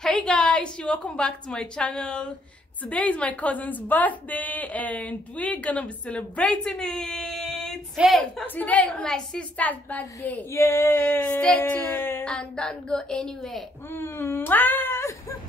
Hey guys, welcome back to my channel. Today is my cousin's birthday and we're gonna be celebrating it. Hey, today is my sister's birthday. Yay! Stay tuned and don't go anywhere. Mwah!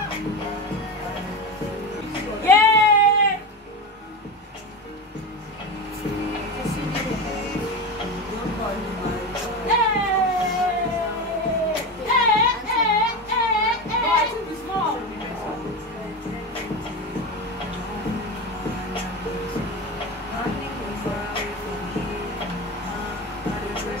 Then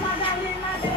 my.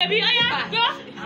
Baby, oh yeah, go,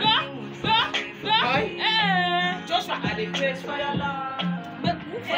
go, go, go. Eh. Joshua, I dey praise for your love. Make move for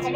Hello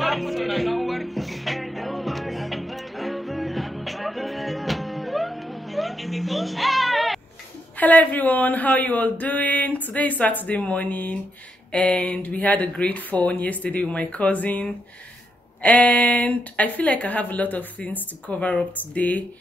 everyone, how are you all doing? Today is Saturday morning and we had a great fun yesterday with my cousin and I feel like I have a lot of things to cover up today.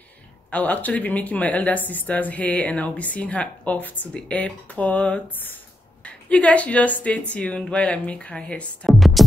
I'll actually be making my elder sister's hair and I'll be seeing her off to the airport. You guys should just stay tuned while I make her hairstyle.